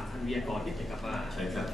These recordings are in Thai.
ามท่านวิทยากรนิดหนึงครับว่าใช่ครับ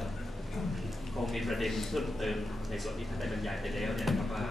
คงมีประเด็นเพิ่มเติมในส่วนที่ท่านได้บรรยายไปแล้วเนี่ยนะครับว่า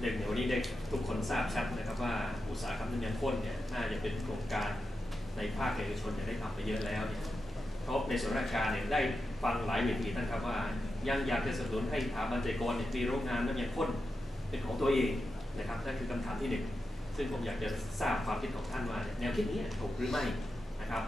หนึ่งเดี๋ยววันนี้ได้ทุกคนทราบชัดนะครับว่าอุตสาหกรรมน้ำยางข้นเนี่ยน่าจะเป็นโครงการในภาคเอกชนเนี่ยได้ทำไปเยอะแล้วเนี่ยเพราะในส่วนราชการเนี่ยได้ฟังหลายเวทีท่านครับว่ายังอยากจะสนับสนุนให้สถาบันเตรกรเนี่ยมีโรงงานน้ำยางข้นเป็นของตัวเองนะครับนั่นคือคำถามที่หนึ่งซึ่งผมอยากจะทราบความคิดของท่านว่าเนี่ยแนวคิดนี้ถูกหรือไม่นะครับ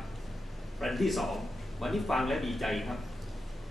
ประเด็นที่สอง วันนี้ฟังและดีใจครับ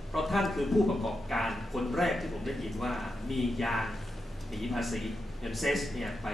เพราะท่านคือผู้ประกอบการคนแรกที่ผมได้ยินว่ามียางหนีภาษีเงินเซสเนี่ยไป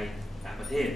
ต่างประเทศ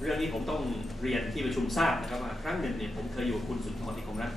เรื่องนี้ผมต้องเรียนที่ประชุมทราบนะครับว่าครั้งหนึ่งเนี่ยผมเคยอยู่กับคุณสุนทรนิคมรัฐ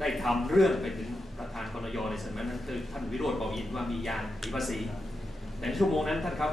ได้ทำเรื่องไปถึงประธานกนยในสมัยนั้นคือท่านวิโรธเบาอินว่ามียางหนีภาษีแต่ในชั่วโมงนั้นท่านครับ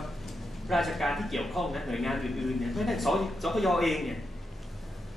ราชการที่เกี่ยวข้องนะหน่วยงานอื่นๆเนี่ยไม่ได้สสกยเองเนี่ย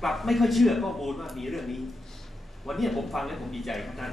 กลับไม่ค่อยเชื่อข้อมูลว่ามีเรื่องนี้ วันนี้ผมฟังแล้วผมดีใจครับท่าน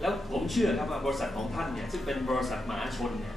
แล้วผมเชื่อครับว่าบริษัทของท่านเนี่ยซึ่งเป็นบริษัทมหาชนเนี่ย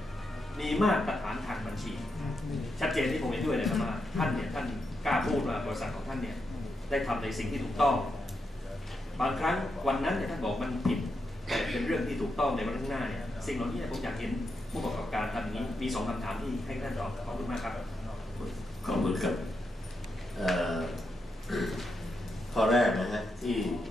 มีมาตรฐานทางบัญชี ชัดเจนที่ผมเห็นด้วยเลยครับว่าท่านเนี่ยท่านกล้าพูดว่าบริษัทของท่านเนี่ยได้ทำในสิ่งที่ถูกต้อง บางครั้งวันนั้นเนี่ยท่านบอกมันผิดแต่เป็นเรื่องที่ถูกต้องในวันข้างหน้าเนี่ยสิ่งเหล่านี้เนี่ยผมอยากเห็นผู้ประกอบการทำอย่างนี้มีสองคำถามที่ให้ท่านตอบขอบคุณมากครับขอบคุณครับเอ่อข้อแรกนะฮะที่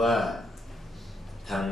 ว่าทาง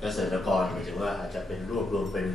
เกษตรกรหมายถึงว่าอาจจะเป็นรวบรวมเป็น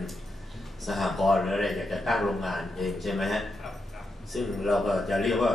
สหกรณ์หรืออะไรอยากจะตั้งโรงงานเองใช่ไหมฮะครับครับซึ่งเราก็จะเรียกว่า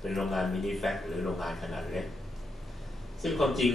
เป็นโรงงานมินิแฟคหรือโรงงานขนาดเล็ก ซึ่งความจริง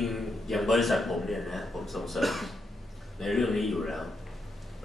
อย่างบริษัทผมเนี่ยนะฮะผมส่งเสริมในเรื่องนี้อยู่แล้ว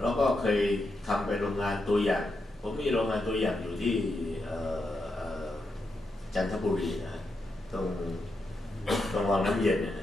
แล้วก็เคยทำเป็นโรงงานตัวอย่าง ผมมีโรงงานตัวอย่างอยู่ที่เอ่อเอ่อจันทบุรีนะฮะตรงตรงวังน้ำเย็นเนี่ย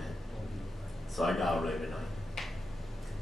นะฮะซอยดาวเลยไปหน่อย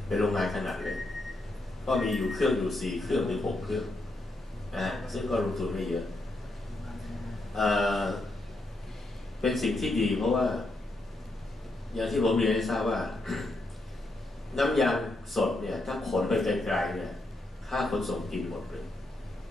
เป็นโรงงานขนาดเล็กก็มีอยู่เครื่องอยู่สี่เครื่องถึงหกเครื่องนะฮะซึ่งก็ลงทุนไม่เยอะเอ่อเป็นสิ่งที่ดีเพราะว่า อย่างที่ผมเรียนให้ทราบว่า น้ำยางสดเนี่ย ถ้าขนไปไกลๆเนี่ย ค่าขนส่งกินหมดเลย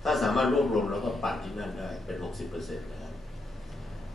ถ้าสามารถรวบรวมแล้วก็ปั่นที่นั่นได้เป็นหกสิบเปอร์เซ็นต์นะครับ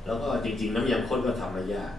แล้วก็จริง ๆ น้ำยางข้นก็ทำไม่ยาก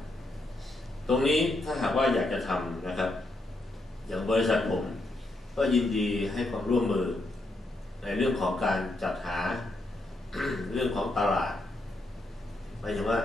ตรงนี้ถ้าหากว่าอยากจะทำนะครับ อย่างบริษัทผม ก็ยินดีให้ความร่วมมือ ในเรื่องของการจัดหาเรื่องของตลาดหมายถึงว่า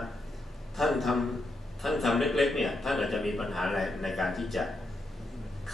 ท่านทำท่านทำเล็กๆ เนี่ย ท่านอาจจะมีปัญหาอะไรในการที่จะ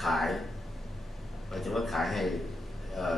ขายหมายถึงว่าขายให้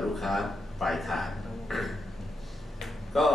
ลูกค้าปลายทาง ก็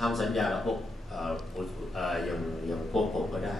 ทำสัญญากับพวกออออย่างอย่างพวกผมก็ได้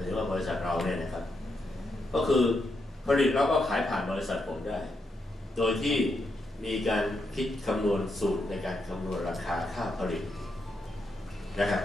ายถึงว่าบริษัทเราเนี่ยนะครับ ก็คือผลิตแล้วก็ขายผ่านบริษัทผมได้ โดยที่มีการคิดคำนวณสูตรในการคำนวณราคาค่าผลิตนะครับ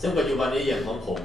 ซึ่งปัจจุบันนี้อย่างของผม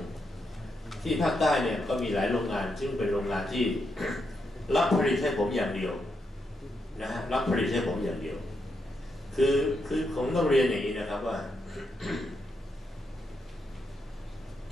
ที่ภาคใต้เนี่ยก็มีหลายโรงงาน ซึ่งเป็นโรงงานที่รับผลิตให้ผมอย่างเดียวนะฮะรับผลิตให้ผมอย่างเดียว คือคือผมต้องเรียนอย่างนี้นะครับว่า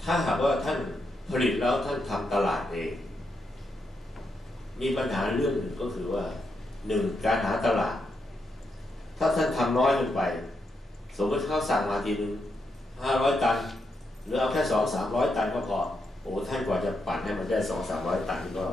ถ้าหากว่าท่าน ผลิตแล้วท่านทำตลาดเอง มีปัญหาเรื่องหนึ่งก็คือว่าหนึ่งการหาตลาด ถ้าท่านทำน้อยเกินไป สมมติเขาสั่งมาทีนึงห้าร้อยตัน หรือเอาแค่สองสามร้อยตันก็พอโอ้ท่านกว่าจะปั่นให้มันได้สองสามร้อยตันก็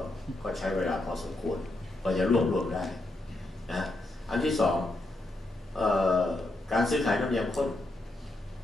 ก็ใช้เวลาพอสมควรกว่าจะรวบรวมได้นะอันที่สองออการซื้อขายน้ำยางข้น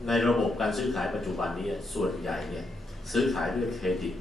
ในระบบการซื้อขายปัจจุบันนี้ส่วนใหญ่เนี่ย ซื้อขายด้วยเครดิต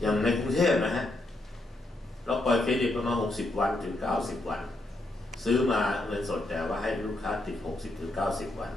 อย่างในกรุงเทพนะฮะ เราปล่อยเครดิตประมาณ 60 วันถึง 90 วัน ซื้อมาเงินสดแต่ว่าให้ลูกค้าติด 60 ถึง 90 วัน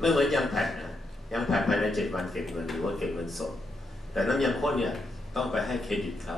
ไม่เหมือนยางแผ่นนะยางแผ่นภายใน 7 วันเก็บเงินหรือว่าเก็บเงินสด แต่น้ำยางข้นเนี่ยต้องไปให้เครดิตเขา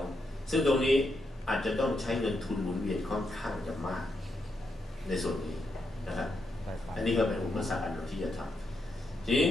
ซึ่งตรงนี้อาจจะต้องใช้เงินทุนหมุนเวียนค่อนข้างจะมาก ในส่วนนี้นะครับ อันนี้ก็เป็นอุปสรรคอันหนึ่งที่จะทำทีนี้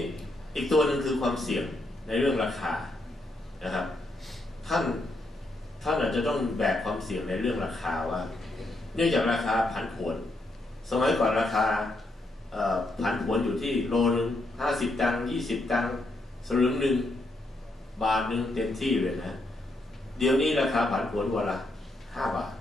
อีกตัวหนึ่งคือความเสี่ยง ในเรื่องราคานะครับ ท่านท่านอาจจะต้องแบกความเสี่ยงในเรื่องราคาว่า เนื่องจากราคาผันผวน สมัยก่อนราคาผันผวนอยู่ที่โลนึงห้าสิบตังค์ยี่สิบตังค์สลึงหนึ่งบาทหนึ่งเต็มที่เลยนะ เดี๋ยวนี้ราคาผันผวนวันละห้าบาท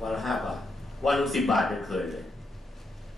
วันละห้าบาท วันละสิบบาทยังเคยเลย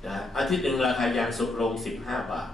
นะอาทิตย์หนึ่งราคายางสุดลง15บาท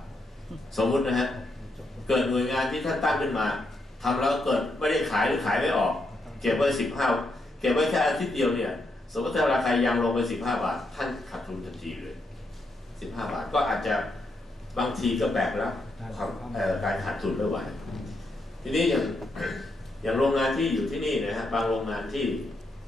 สมมุตินะฮะ เกิดหน่วยงานที่ท่านตั้งขึ้นมาทำแล้วเกิดไม่ได้ขายหรือขายไม่ออก เก็บไว้สิบห้าเก็บไว้แค่อาทิตย์เดียวเนี่ย สมมติถ้าราคายางลงไปสิบห้าบาท ท่านขาดทุนทันทีเลยสิบห้าบาทก็อาจจะบางทีก็แบกแล้วความการขาดทุนไม่ไหวทีนี้อย่างอย่างโรงงานที่อยู่ที่นี่นะฮะบางโรงงานที่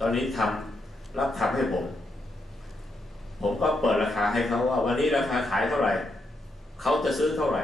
ตอนนี้ทำรับทำให้ผม ผมก็เปิดราคาให้เขาว่า วันนี้ราคาขายเท่าไหร่เขาจะซื้อเท่าไหร่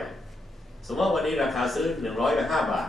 สมมติว่าวันนี้ราคาซื้อหนึ่งร้อยกับาท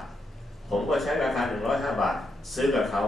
ผมก็ใช้ราคาหนึ่งร้อยห้าบาท ซื้อกับเขา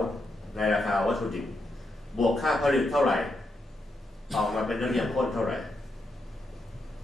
ในราคาวัตถุดิบบวกค่าผลิตเท่าไหร่ ออกมาเป็นน้ำยาข้นเท่าไหร่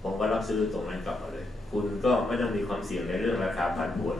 ผมก็รับซื้อตรงนั้นกลับมาเลย คุณก็ไม่ต้องมีความเสี่ยงในเรื่องราคาผันผวน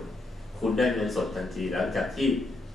คุณได้เงินสดทันทีหลังจากที่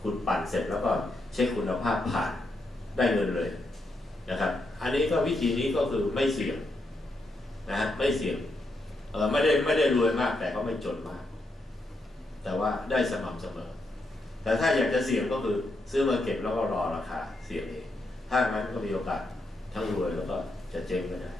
คุณปั่นเสร็จแล้วก็เช็คคุณภาพผ่านได้เงินเลยนะครับ อันนี้ก็วิธีนี้ก็คือไม่เสี่ยงนะฮะไม่เสี่ยง ไม่ได้ไม่ได้รวยมากแต่ก็ไม่จนมาก แต่ว่าได้สม่ำเสมอ แต่ถ้าอยากจะเสี่ยงก็คือซื้อมาเก็บแล้วก็รอราคาเสี่ยงเองถ้างั้นก็มีโอกาสทั้งรวยแล้วก็จะเจ๊งก็ได้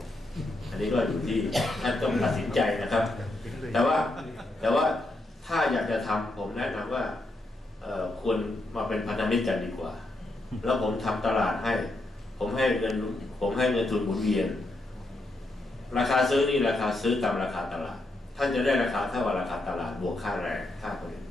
อันนี้ก็อยู่ที่ท่านต้องตัดสินใจนะครับ แต่ว่าแต่ว่าถ้าอยากจะทำผมแนะนำว่าเออควรมาเป็นพันธมิตรกันดีกว่า แล้วผมทำตลาดให้ ผมให้เงินผมให้เงินทุนหมุนเวียน ราคาซื้อนี่ราคาซื้อตามราาตลาด ท่านจะได้ราคาเท่ากับราคาตลาดบวกค่าแรงค่าผลิต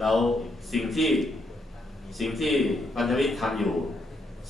แล้วสิ่งที่สิ่งที่พันธมิตรทำอยู่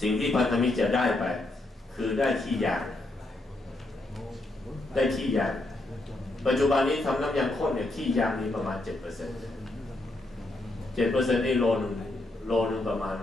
สิ่งที่พันธมิตรจะได้ไป คือได้ขี้ยางได้ขี้ยางปัจจุบันนี้ทำน้ำยางข้นเนี่ยขี้ยางมีประมาณเจ็ดเปอร์เซ็นต์เจ็ดเปอร์เซ็นต์นี่โลนึงโลนึงประมาณ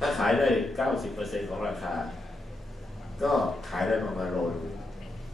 ถ้าขายได้เก้าสิบเปอร์เซ็นต์ของราคา ก็ขายได้ประมาณโลนึง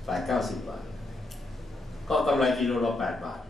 แปดเก้าสิบบาท ก็กำไรกิโลละแปดบาท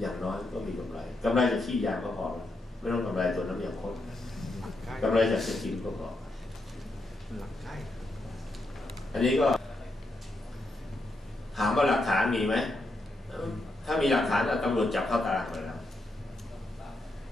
อย่างน้อยก็มีกำไรกำไรจากขี้ยางก็พอแล้วไม่ต้องกำไรตัวน้ำยางข้นกำไรจากสกินก็พอหลักใช่อันนี้ก็ ถามว่าหลักฐานมีไหมเอิ่มถ้ามีหลักฐานน่ะตำรวจจับเข้าตารางไปแล้ว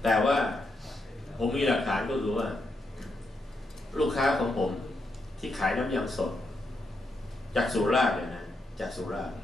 แต่ว่าผมมีหลักฐานก็คือว่า ลูกค้าของผมที่ขายน้ำยางสด จากสุราษฎร์เลยนะจากสุราษฎร์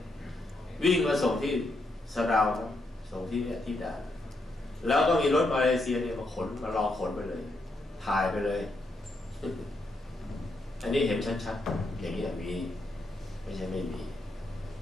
วิ่งมาส่งที่สะดาวส่งที่เนี่ยที่ด่านแล้วก็มีรถมาเลเซียเนี่ยมาขนมารอขนไปเลย ถ่ายไปเลย อันนี้เห็นชัดๆอย่างนี้ยมี ไม่ใช่ไม่มี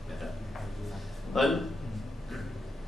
นะครับเพราะ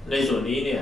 ในส่วนนี้เนี่ย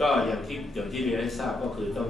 ก็อย่างที่อย่างที่เรียนให้ทราบก็คือต้อง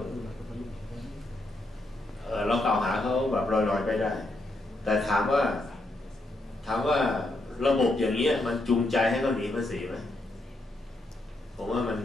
เอ่อเรากล่าวหาเขาแบบลอยๆไปได้ แต่ถามว่า ถามว่าระบบอย่างนี้มันจูงใจให้เขาหนีภาษีไหมผมว่ามัน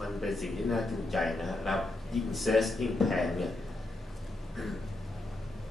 มันเป็นสิ่งที่น่าจูงใจนะฮะแล้วยิ่งเซสยิ่งแพงเนี่ย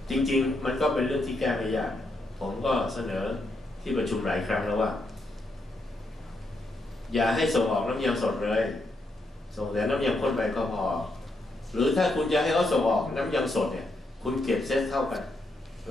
จริง ๆ มันก็เป็นเรื่องที่แก้ไม่ยาก ผมก็เสนอที่ประชุมหลายครั้งแล้วว่า อย่าให้ส่งออกน้ำยางสดเลย ส่งแต่น้ำยางข้นไปก็พอ หรือถ้าคุณจะให้เขาส่งออกน้ำยางสดเนี่ย คุณเก็บเซตเท่ากัน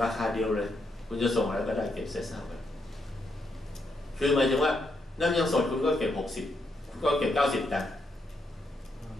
ราคาเดียวเลย คุณจะส่งอะไรก็ได้เก็บเซตเท่ากันคือหมายถึงว่าน้ำยางสดคุณก็เก็บหกสิบคุณก็เก็บเก้าสิบตัน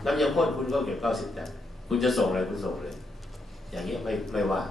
น้ำยางข้นคุณก็เก็บเก้าสิบตันคุณจะส่งอะไรคุณส่งเลย อย่างเงี้ยไม่ไม่ว่า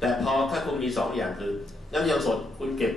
แต่พอถ้าคุณมีสองอย่างคือ น้ำยางสดคุณเก็บ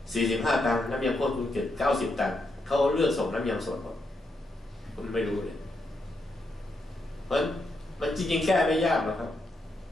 45ตังค์น้ำยางข้นคุณเก็บ90ตังค์เขาเลือกส่งน้ำยางสดหมดคุณไม่รู้เลยเพราะฉะนั้นมันจริงๆแก้ไม่ยากหรอกครับ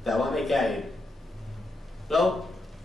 แต่ว่าไม่แก้แล้ว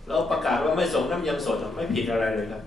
เราประกาศว่าไม่ส่งน้ำยางสดอะไม่ผิดอะไรเลยครับ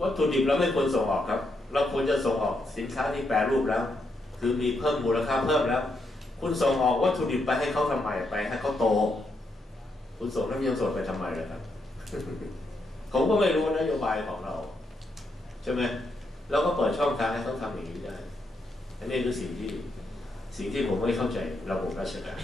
วัตถุดิบเราไม่ควรส่งออกครับ เราควรจะส่งออกสินค้าที่แปรรูปแล้ว คือมีเพิ่มมูลค่าเพิ่มแล้ว คุณส่งออกวัตถุดิบไปให้เขาทำไมไปให้เขาโต คุณส่งน้ำยางสดไปทำไมล่ะครับผมก็ไม่รู้นโยบายของเราใช่ไหมเราก็เปิดช่องทางให้เขาทำอย่างนี้ได้อันนี้คือสิ่งที่สิ่งที่ผมไม่เข้าใจระบบราชการ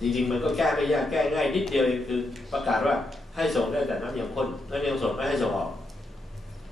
จริงๆ มันก็แก้ไม่ยากแก้ง่ายนิดเดียวเองคือประกาศว่าให้ส่งได้แต่น้ำยางข้นน้ำยางสดไม่ให้ส่งออก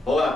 เพราะว่า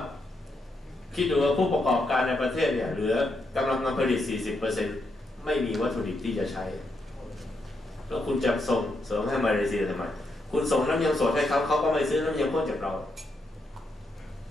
คิดดูว่าผู้ประกอบการในประเทศเนี่ยเหลือกำลังการผลิต 40%ไม่มีวัตถุดิบที่จะใช้ แล้วคุณจะส่งเสริมให้มาเลเซียทำไมคุณส่งน้ำยางสดให้เขาเขาก็ไม่ซื้อน้ำยางข้นจากเรา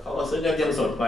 เขาก็ซื้อน้ำยางสดไป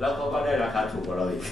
แล้วเขาก็ได้ราคาถูกกว่าเราอีก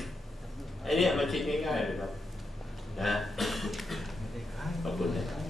ไอ้นี่มันคิดง่ายๆเลยครับนะ ไม่